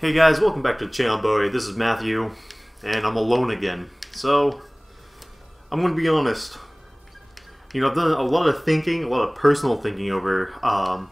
Hey guys, welcome back to the channel, Bowie. This is Matthew, and I'm alone again. So, I'm going to be honest. You know, I've done a lot of thinking, a lot of personal thinking over um,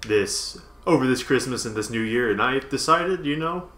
this over this Christmas and this New Year, and I decided, you know,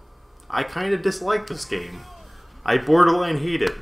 I kind of dislike this game. I borderline hate it.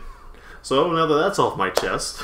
So now that that's off my chest,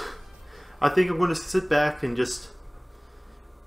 I think I'm going to sit back and just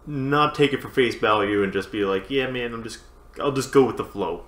not take it for face value and just be like, yeah, man, I'm just I'll just go with the flow.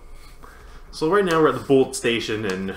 So right now we're at the Bullet Station and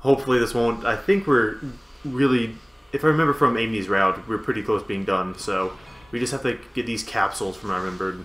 hopefully this won't I think we're really if I remember from Amy's route, we're pretty close being done, so we just have to get these capsules from I remembered.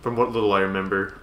From what little I remember.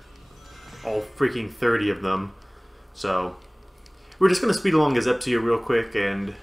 All freaking 30 of them. So we're just gonna speed along as Espio real quick and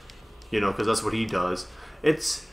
you know, because that's what he does. It's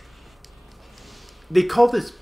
they call this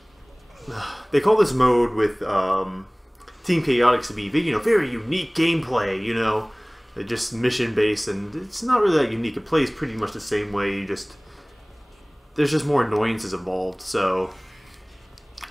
they call this mode with um, Team Chaotix to be you know very unique gameplay. You know, just mission based, and it's not really that unique. It plays pretty much the same way. You just there's just more annoyances involved. So,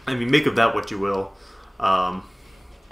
I mean, make of that what you will. Um,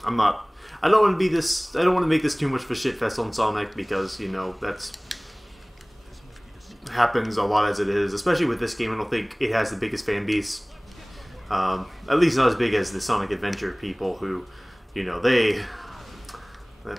I'm not. I don't want to be this. I don't want to make this too much of a shit fest on Sonic because you know that's happens a lot as it is, especially with this game. I don't think it has the biggest fan base um, at least not as big as the Sonic Adventure people who, you know, they...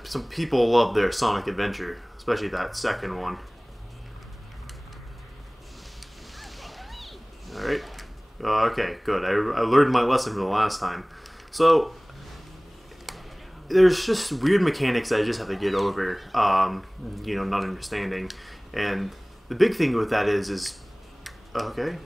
Some people love their Sonic Adventure, especially that second one. Alright. Uh, okay, good. I, I learned my lesson from the last time. So, there's just weird mechanics I just have to get over, um, you know, not understanding. And the big thing with that is, is, okay,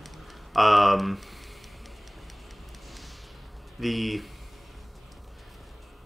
um, the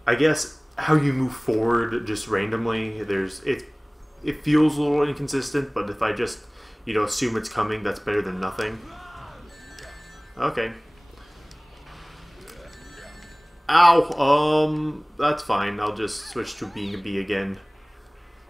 I guess how you move forward just randomly. There's it it feels a little inconsistent, but if I just you know assume it's coming, that's better than nothing. Okay. Ow! Um, that's fine. I'll just switch to being a bee again.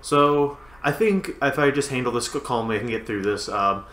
So, I think if I just handle this calmly, I can get through this. Um,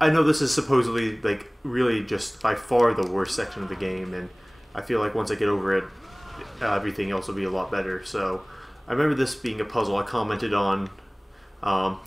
I know this is supposedly, like, really just by far the worst section of the game, and I feel like once I get over it, uh, everything else will be a lot better. So I remember this being a puzzle I commented on. Um,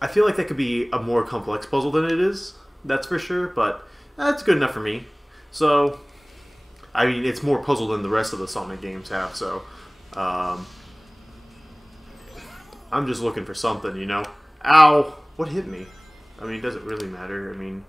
I feel like that could be a more complex puzzle than it is, that's for sure, but that's good enough for me. So, I mean, it's more puzzle than the rest of the Sonic games have, so um, I'm just looking for something, you know? Ow! What hit me? I mean, does it really matter? I mean...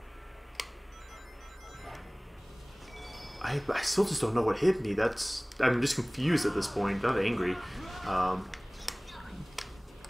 I, I still just don't know what hit me. That's I'm just confused at this point, not angry. Um,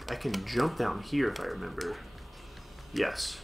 I can jump down here if I remember. Yes.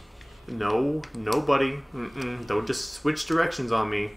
No, nobody. Mm -mm, don't just switch directions on me.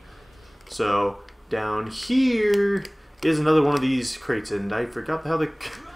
So, down here is another one of these crates, and I forgot how the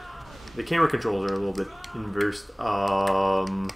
the camera controls are a little bit inversed. Um,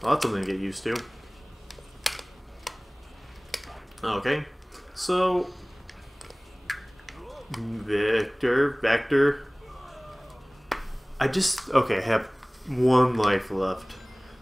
well, that's something to get used to. Okay, so, Victor, Vector. I just, okay, I have one life left.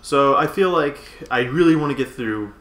So I feel like I really want to get through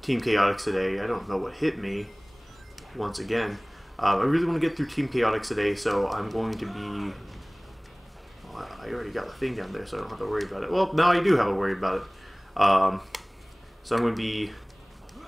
Team Chaotix today. I don't know what hit me, once again. Uh, I really want to get through Team Chaotix today, so I'm going to be... I already got the thing down there, so I don't have to worry about it. Well, now I do have to worry about it. Um, so I'm going to be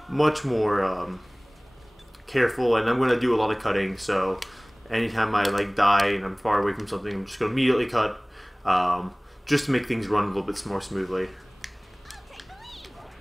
much more... Um, careful, and I'm going to do a lot of cutting, so anytime I like die and I'm far away from something, I'm just going to immediately cut, um, just to make things run a little bit more smoothly.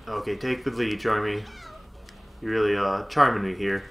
Okay, take the lead, Charmy. You're really uh, charming me here.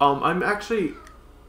Um, I'm actually...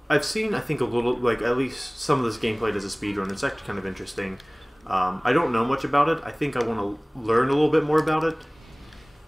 I've seen, I think, a little, like, at least some of this gameplay as a speedrun. It's actually kind of interesting. Um, I don't know much about it. I think I want to learn a little bit more about it.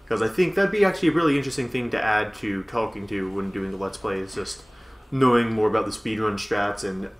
Because I think that'd be actually a really interesting thing to add to talking to when doing the Let's Play, is just knowing more about the speedrun strats and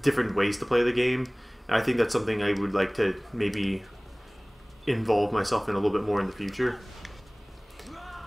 different ways to play the game. And I think that's something I would like to maybe involve myself in a little bit more in the future.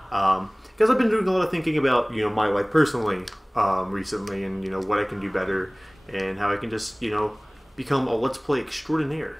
Because um, I've been doing a lot of thinking about, you know, my life personally um, recently and, you know, what I can do better and how I can just, you know, become a Let's Play extraordinaire.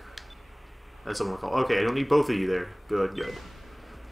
As someone will call. Okay, I don't need both of you there. Good, good.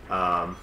Um,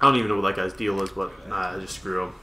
I don't even know what that guy's deal is, but nah, just screw him.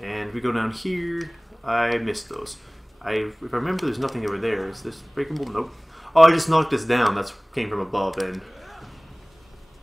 And we go down here. I missed those. I, if I remember, there's nothing over there. Is this breakable? Nope. Oh, I just knocked this down. That came from above, and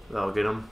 that'll get him.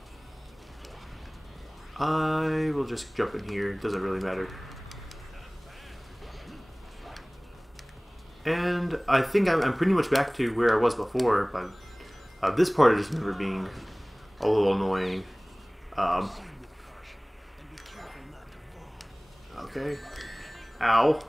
I will just jump in here. It doesn't really matter. And I think I'm, I'm, pretty much back to where I was before, but uh, this part I just remember being a little annoying. Um, okay. Ow.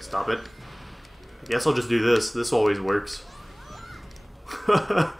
Stop it. I guess I'll just do this. This always works. yeah,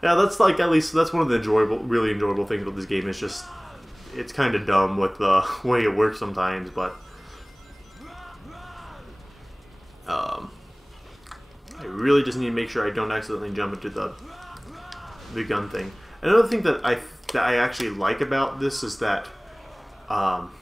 that's like at least that's one of the enjoyable, really enjoyable things about this game. Is just it's kind of dumb with the way it works sometimes, but I really just need to make sure I don't accidentally jump into the the gun thing. Another thing that I that I actually like about this is that um,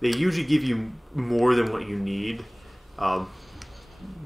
they usually give you more than what you need. Um,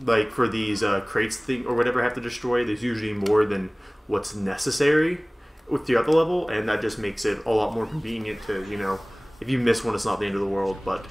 like for these uh, crates thing or whatever I have to destroy, there's usually more than what's necessary with the other level, and that just makes it a lot more convenient to you know if you miss one, it's not the end of the world, but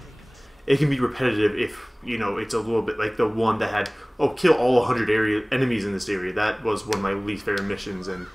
it can be repetitive if you know it's a little bit like the one that had oh kill all 100 area enemies in this area. That was one of my least favorite missions, and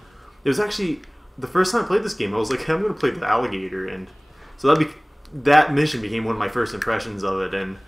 it was actually the first time I played this game. I was like, I'm going to play the alligator, and so that be that mission became one of my first impressions of it, and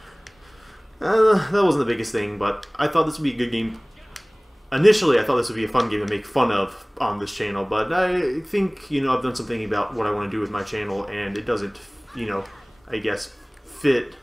uh, that wasn't the biggest thing, but I thought this would be a good game. Initially, I thought this would be a fun game to make fun of on this channel, but I think, you know, I've done some thinking about what I want to do with my channel, and it doesn't, you know, I guess, fit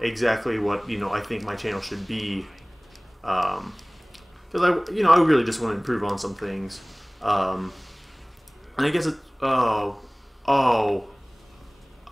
exactly what, you know, I think my channel should be. Um, because I, you know, I really just want to improve on some things. Um, and I guess it, oh, oh,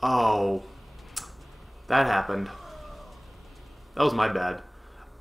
oh, that happened. That was my bad.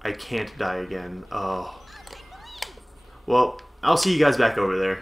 I can't die again. Oh. Well, I'll see you guys back over there.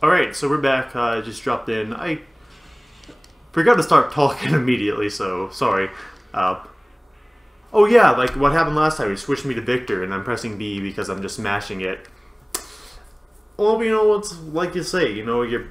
Alright, so we're back. Uh, I uh, just dropped in. I forgot to start talking immediately, so sorry. Uh, oh yeah, like what happened last time, he switched me to Victor, and I'm pressing B because I'm just smashing it. Well, you know, what's like you say, you know, you're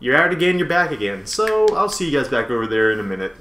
you're out again, you're back again. So, I'll see you guys back over there in a minute.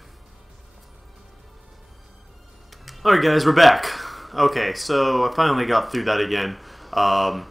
Alright guys, we're back. Okay, so I finally got through that again. Um,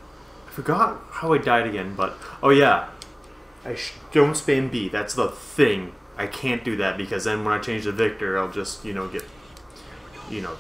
I forgot how I died again, but... Oh yeah, I don't spam B. That's the thing. I can't do that because then when I change to Victor, I'll just, you know, get, you know,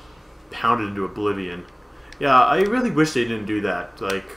pounded into oblivion. Yeah, I really wish they didn't do that. Like,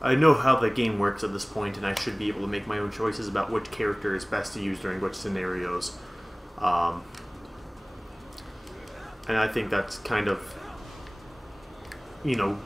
I know how the game works at this point, and I should be able to make my own choices about which character is best to use during which scenarios. Um, and I think that's kind of, you know,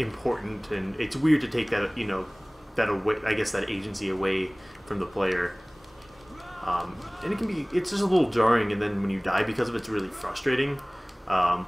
important, and it's weird to take that, you know, that away, I guess that agency away from the player. Um, and it can be, it's just a little jarring, and then when you die because of it, it's really frustrating. Um,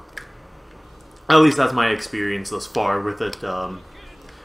at least that's my experience thus far with it. Um,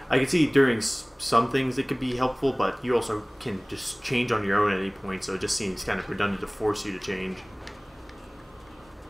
I can see during some things it could be helpful, but you also can just change on your own at any point, so it just seems kind of redundant to force you to change.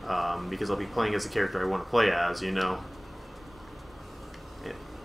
Um, because I'll be playing as the character I want to play as, you know.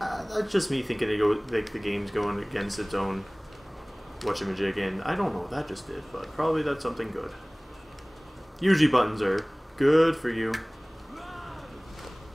Uh, that's just me thinking they go, like the game's going against its own whatchamajig, and I don't know what that just did, but probably that's something good. Usually buttons are good for you.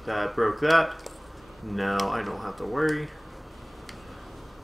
That broke that. Now I don't have to worry.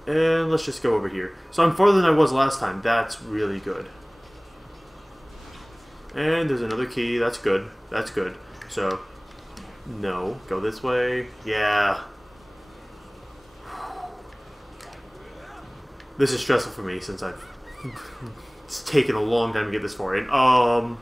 And let's just go over here. So I'm farther than I was last time. That's really good. And there's another key. That's good. That's good. So, no. Go this way. Yeah. This is stressful for me since I've... it's taken a long time to get this far in. Um...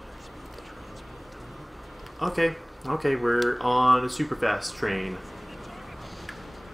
Okay. Okay, we're on a super fast train.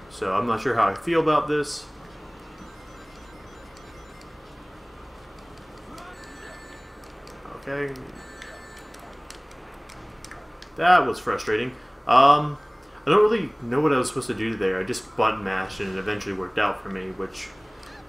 So I'm not sure how I feel about this. Okay. That was frustrating. Um, I don't really know what I was supposed to do there. I just button mashed and it eventually worked out for me, which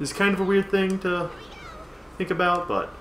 is kind of a weird thing to think about, but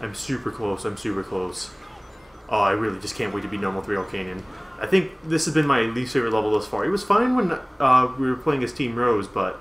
I'm super close. I'm super close. Oh, I really just can't wait to be with Rail Canyon. I think this has been my least favorite level thus far. It was fine when uh, we were playing as Team Rose, but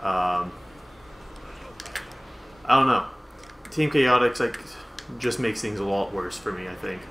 um, I don't know. Team Chaotix like just makes things a lot worse for me. I think.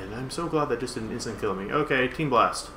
And I'm so glad that just didn't instant kill me. Okay, Team Blast.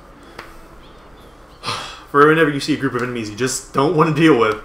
For whenever you see a group of enemies you just don't want to deal with,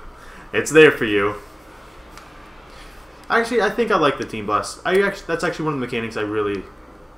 it's there for you. Actually, I think I like the Team Blast. I actually that's actually one of the mechanics I really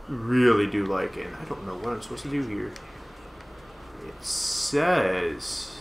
really do like And I don't know what I'm supposed to do here. It says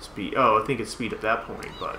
speed. Oh, I think it's speed at that point, but.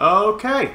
Okay.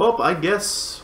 Well, I guess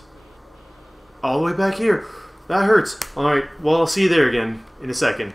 all the way back here. That hurts. Alright, well, I'll see you there again in a second.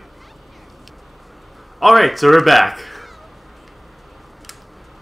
Alright, so we're back.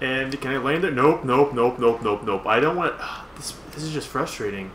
And can I land it? Nope, nope, nope, nope, nope, nope. I don't want... This, this is just frustrating.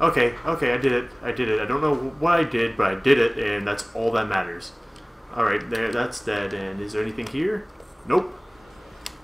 Okay, okay, I did it. I did it. I don't know what I did, but I did it, and that's all that matters. Alright, there, that's dead. And is there anything here? Nope.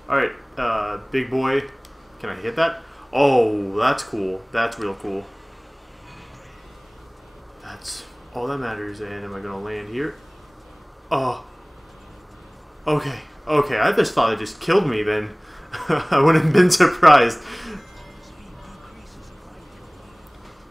Alright, uh, big boy. Can I hit that? Oh, that's cool. That's real cool. That's all that matters. And am I going to land here? Oh. Okay. Okay, I just thought it just killed me then. I wouldn't have been surprised.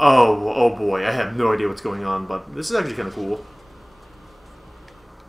Oh, oh boy. I have no idea what's going on, but this is actually kind of cool.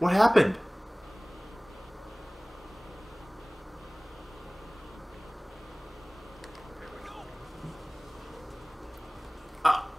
What happened?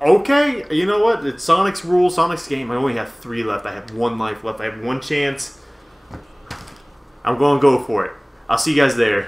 Okay, you know what? It's Sonic's rule, Sonic's game. I only have three left. I have one life left. I have one chance. I'm going to go for it. I'll see you guys there.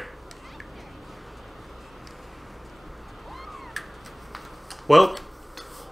Well,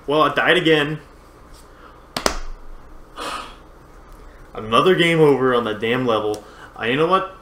well, I died again. Another game over on that damn level. Uh, you know what?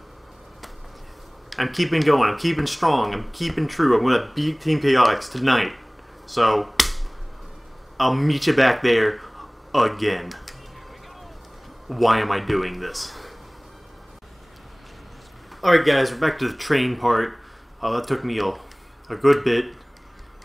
I'm keeping going. I'm keeping strong. I'm keeping true. I'm going to beat Team Chaotix tonight. So, I'll meet you back there again. Why am I doing this? Alright guys, we're back to the train part. Uh, that took me a, a good bit.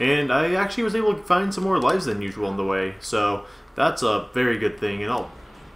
And I actually was able to find some more lives than usual on the way. So that's a very good thing, and I'll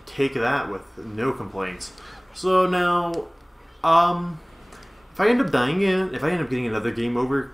take that with no complaints. So now, um, if I end up dying in, if I end up getting another game over,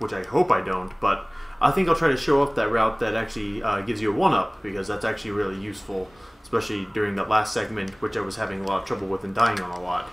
which I hope I don't, but I think I'll try to show off that route that actually uh, gives you a one-up, because that's actually really useful, especially during that last segment, which I was having a lot of trouble with and dying on a lot.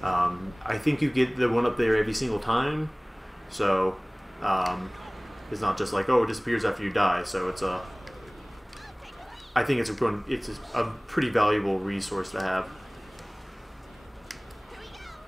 Um, I think you get the one-up there every single time, so um, it's not just like, oh, it disappears after you die, so it's a... I think it's a, it's a pretty valuable resource to have.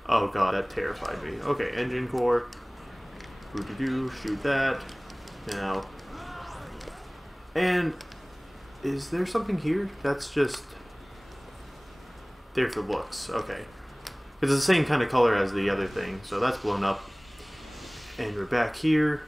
Oh god, that terrified me. Okay, engine core. Boo -doo -doo, shoot that. Now. And is there something here? That's just there for looks. Okay. It's the same kind of color as the other thing, so that's blown up. And we're back here.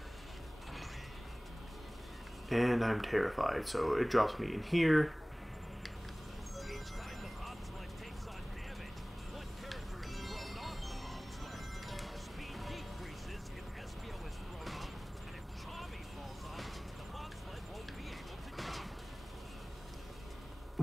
And I'm terrified, so it drops me in here.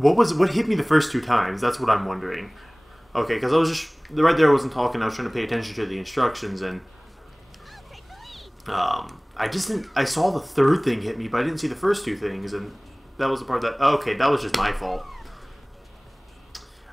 What was what hit me the first two times? That's what I'm wondering. Okay, because I was just right there. I wasn't talking. I was trying to pay attention to the instructions, and um, I just didn't. I saw the third thing hit me, but I didn't see the first two things, and that was the part that. Okay, that was just my fault.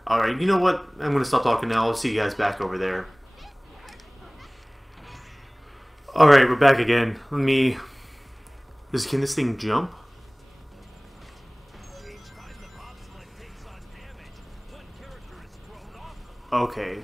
All right, you know what? I'm gonna stop talking now. I'll see you guys back over there. All right, we're back again. Let me. Does can this thing jump? Okay.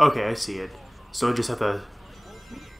Okay, I see it. So I just have to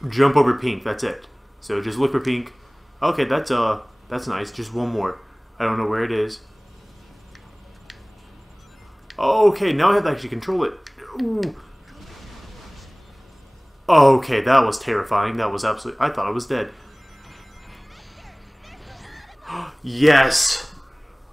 jump over pink, that's it. So just look for pink. Okay, that's uh that's nice. Just one more. I don't know where it is. Okay, now I have to actually control it. Ooh. Okay, that was terrifying. That was absolutely... I thought I was dead. Yes!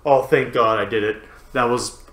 Oh, thank God I did it. That was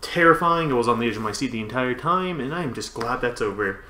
terrifying. I was on the edge of my seat the entire time, and I'm just glad that's over.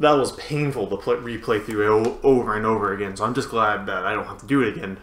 That was painful to play, replay through over and over again, so I'm just glad that I don't have to do it again.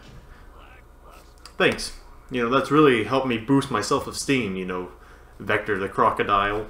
Thanks. You know, that's really helped me boost my self-esteem, you know, Vector the Crocodile.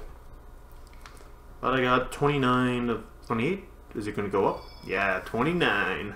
But I got 29 of 28. Is it going to go up? Yeah, 29.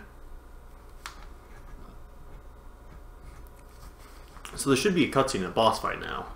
So there should be a cutscene in a boss fight now.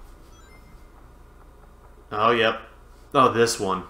Oh, yep. Oh, this one.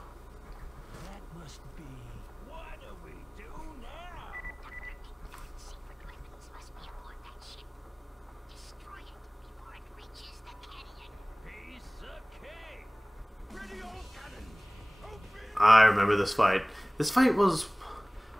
I remember this fight. This fight was,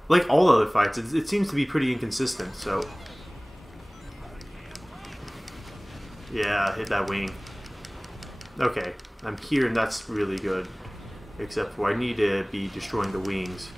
like all other fights, it, it seems to be pretty inconsistent, so... Yeah, hit that wing. Okay, I'm here and that's really good. Except for I need to be destroying the wings.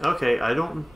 Okay, I don't...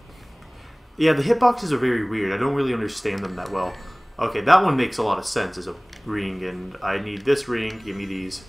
Yeah, the hitboxes are very weird. I don't really understand them that well. Okay, that one makes a lot of sense as a ring, and I need this ring. Give me these.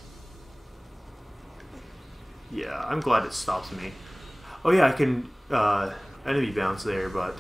Yeah, I'm glad it stops me. Oh yeah, I can uh, enemy bounce there, but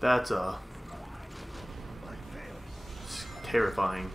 that's uh, terrifying.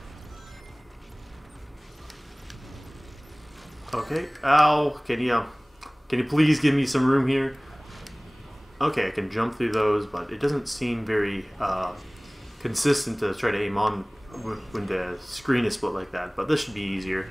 Okay, ow! Can you uh, can you please give me some room here? Okay, I can jump through those, but it doesn't seem very uh, consistent to try to aim on when when the screen is split like that, but this should be easier.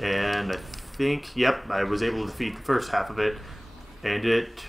And I think, yep, I was able to defeat the first half of it, and it,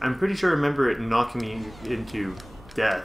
I'm pretty sure I remember it knocking me into death.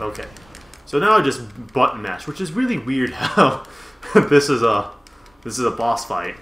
Okay. So now I just button mash, which is really weird how this is a this is a boss fight.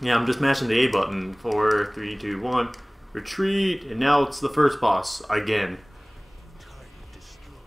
Yeah, I'm just mashing the A button. Four, three, two, one. Retreat, and now it's the first boss again.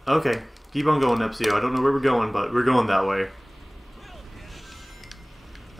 Okay, keep on going, Espio. I don't know where we're going, but we're going that way.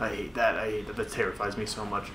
I hate that. I hate that. That terrifies me so much.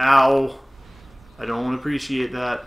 Ow. I don't appreciate that.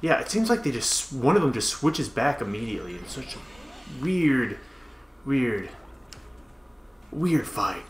Yeah, it seems like they just one of them just switches back immediately. It's such a weird, weird, weird fight.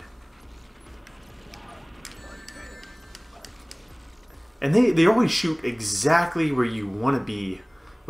And they, they always shoot exactly where you want to be,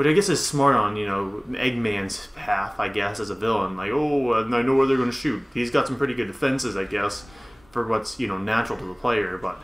which I guess is smart on, you know, Eggman's path, I guess, as a villain. Like, oh, uh, I know where they're going to shoot. He's got some pretty good defenses, I guess, for what's, you know, natural to the player, but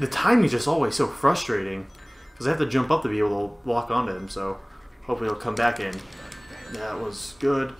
the timing is just always so frustrating. Because I have to jump up to be able to lock onto him, so hopefully he'll come back in. That was good.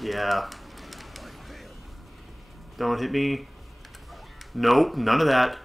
Yeah. Don't hit me. Nope, none of that.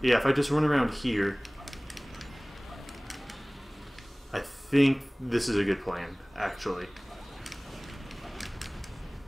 Yeah, if I just run around here, I think this is a good plan, actually.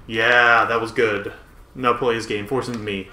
Yeah, that was good. Now play his game, forcing me.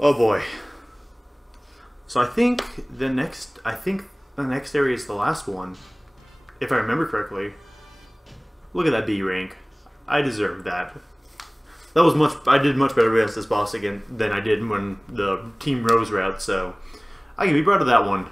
Oh boy. So I think the next, I think the next area is the last one, if I remember correctly. Look at that B rank. I deserve that. That was much. I did much better against this boss again than I did when the Team Rose route. So I can be proud of that one.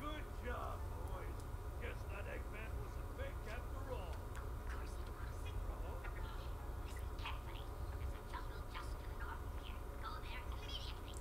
Good I forgot about the jungle was a fake after all. Of course it was. Listen carefully. There's a jungle just to the north of here. Go there immediately.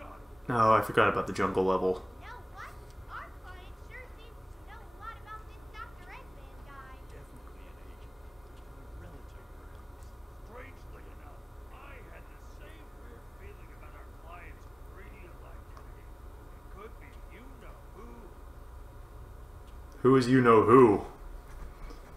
Got it. Oh, I forgot about the jungle level. Know what? Our client sure seems to know a lot about this Dr. Eggman guy. Definitely an agent. Relative, perhaps. Strangely enough, I had the same weird feeling about our client's cranial activity. It could be you know who. Who is you know who?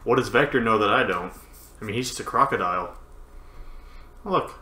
What does Vector know that I don't? I mean, he's just a crocodile. Look,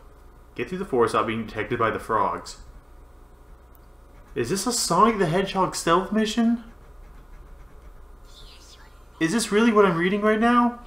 get through the forest without being detected by the frogs. Is this a Sonic the Hedgehog stealth mission? Is this really what I'm reading right now?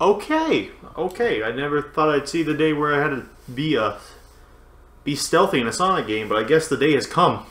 Okay, okay. I never thought I'd see the day where I had to be a be stealthy in a Sonic game, but I guess the day has come.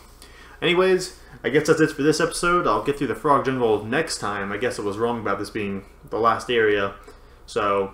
Anyways, I guess that's it for this episode. I'll get through the Frog Jungle next time. I guess I was wrong about this being the last area, so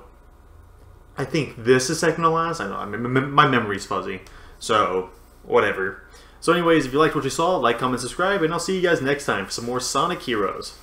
I think this is second to last. I know I mean, my memory's fuzzy, so whatever. So, anyways, if you liked what you saw, like, comment, subscribe, and I'll see you guys next time for some more Sonic Heroes.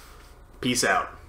Peace out.